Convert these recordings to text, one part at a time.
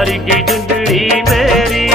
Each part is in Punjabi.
ਪੱਥਰਾਂ ਦੇ ਫੁੱਲਾਂ ਜਿੰਦੜੀ ਮੇਰੀ।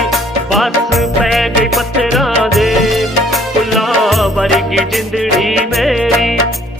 ਬਸ ਪੈ ਗਈ ਪੱਥਰਾਂ ਦੇ। ਫੁੱਲਾਂ ਵਰਗੀ ਜਿੰਦੜੀ ਮੇਰੀ।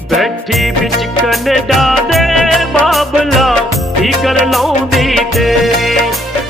ਬੈਠੀ ਵਿੱਚ ਕਨੇਡਾ ਦੇ ਬਾਬਲਾ ਕੀ ਕਰ ਲਾਉਂਦੀ ਤੇਰੀ?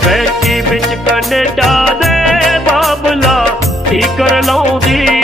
ਬੈਠੀ ਵਿੱਚ ਕਨੇਡਾ ਦੇ ਬਾਬਲਾ ਕੀ ਕਰ ਲਾਉਂਦੀ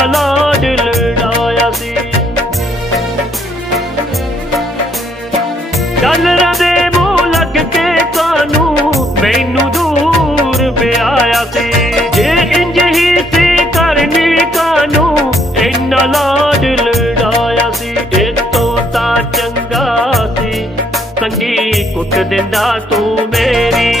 ਸੰਗੀ ਕੁੱਟ ਦਿੰਦਾ ਤੂੰ ਮੇਰੀ।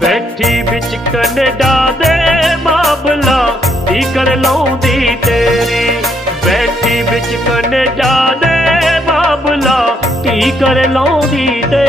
ਬੈਠੀ ਵਿੱਚ ਕਨੇਡਾ ਦੇ ਮਾਬਲਾ ਕੀ ਕਰ ਲਾਉਂਦੀ ਤੇਰੀ। ਬੈਠੀ ਵਿੱਚ ਕਨੇਡਾ ਦੇ ਮਾਬਲਾ ਕੀ ਕਰ ਲਾਉਂਦੀ ਤੇਰੀ।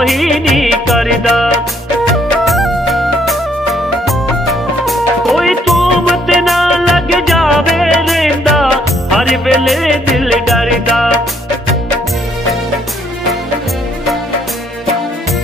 ਕੋਈ ਨਹੀਂ ਕਰਦਾ। ਕੋਈ ਤੂਮਤ ਨਾ ਲੱਗ ਜਾਵੇ ਰਹਿੰਦਾ ਹਰ ਵੇਲੇ ਦਿਲ ਡਰਦਾ।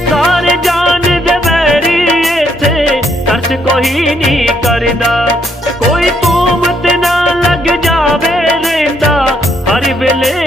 ਸਾਰੇ ਜਾਣਦੇ ਮੇਰੀ ਇੱਥੇ, ਤਰਸ ਕੋਈ ਨਹੀਂ ਕਰਦਾ। ਕੋਈ ਤੂਮਤ ਨਾ ਲੱਗ ਜਾਵੇ ਰਹਿੰਦਾ ਹਰ ਵੇਲੇ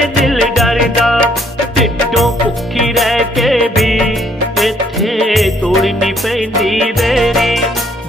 ਪੈਂਦੀ ਦੇਰੀ,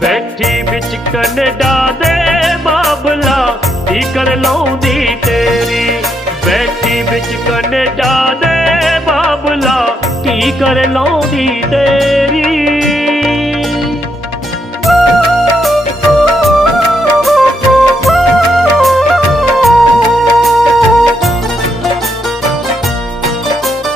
ਬੈਠੀ ਵਿੱਚ ਕਨੇਡਾ ਦੇ ਬਾਬਲਾ ਕੀ ਕਰ ਲਾਉਂਦੀ ਤੇਰੀ। ਬੈਠੀ ਵਿੱਚ ਕਨੇਡਾ ਦੇ ਬਾਬਲਾ ਕੀ ਕਰ ਲਾਉਂਦੀ ਤੇਰੀ।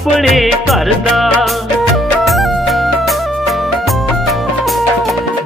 ਆਪਣੇ ਘਰ ਦਾ।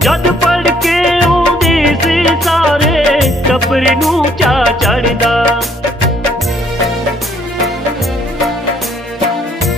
ਜਦ ਪੜ ਕੇ ਆਉਂਦੀ ਸੀ ਸਾਰੇ ਟੱਬਰ ਨੂੰ ਚਾ ਚੜਦਾ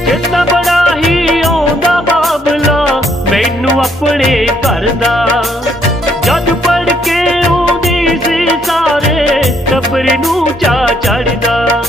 ਕਿਤਾ ਬੜਾ ਹੀ ਆਉਂਦਾ ਬਾਬਲਾ, ਮੈਨੂੰ ਆਪਣੇ ਘਰ ਦਾ। ਜਦ ਪੜ ਕੇ ਆਉਂਦੀ ਸੀ ਸਾਰੇ ਟੱਬਰ ਨੂੰ ਚਾ ਚੜਦਾ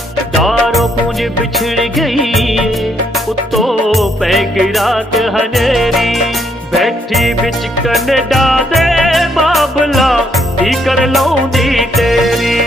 ਦਾਰੋ ਪੂੰਜ ਵਿਛੜ ਗਈ। ਏ, ਉੱਤੋਂ ਪੈ ਗਈ ਰਾਤ ਹਨੇਰੀ। ਬੈਠੀ ਵਿੱਚ ਕਨੇਡਾ ਦੇ ਬਾਬਲਾ ਕੀ ਕਰ ਲਾਉਂਦੀ ਤੇਰੀ?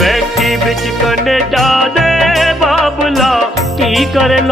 ਬੈਠੀ ਵਿੱਚ ਕਨੇਡਾ ਦੇ ਬਾਬਲਾ ਕੀ ਕਰ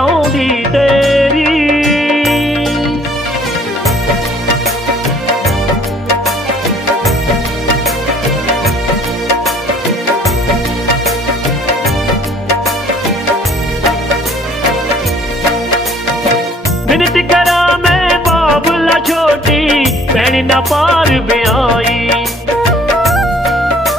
ਲਾਉਂਦੀ ਕਰਾਂ ਮੈਂ ਬਾਬਲਾ ਛੋਟੀ, ਭੈਣ ਨਾ ਪਾਰ ਬਿਆਈ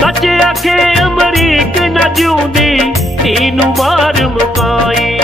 ਸੱਚ ਆਖੇ ਅਮਰੀਕ ਨਾ ਜਿਉਂਦੀ, ਧੀ ਨੂੰ ਮਾਰ ਮੁਕਾਈ।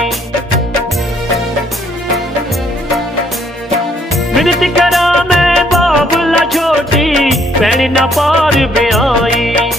ਮਿੰਟ ਕਰਾਂ ਮੈਂ ਬਾਬਲਾ ਛੋਟੀ, ਭੈਣ ਨਾ ਪਾਰ ਬਿਆਈ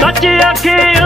ਸੱਚ ਆਖੇ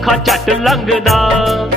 ਔਖਾ ਝਟ ਲੰਘਦਾ।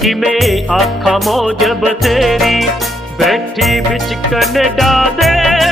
ਕਿਵੇਂ ਆਖਾਂ ਮੋਜ ਬਤੇਰੀ ਬੈਠੀ ਵਿੱਚ ਕਨੇਡਾ ਦੇ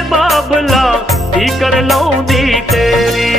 ਬਾਬਲਾ ਕੀ ਕਰ ਲਾਉਂਦੀ ਤੇਰੀ?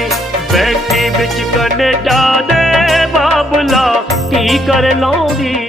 ਬੈਠੀ ਵਿੱਚ ਕਨੇਡਾ ਦੇ ਬਾਬਲਾ ਕੀ ਕਰ ਲਾਉਂਦੀ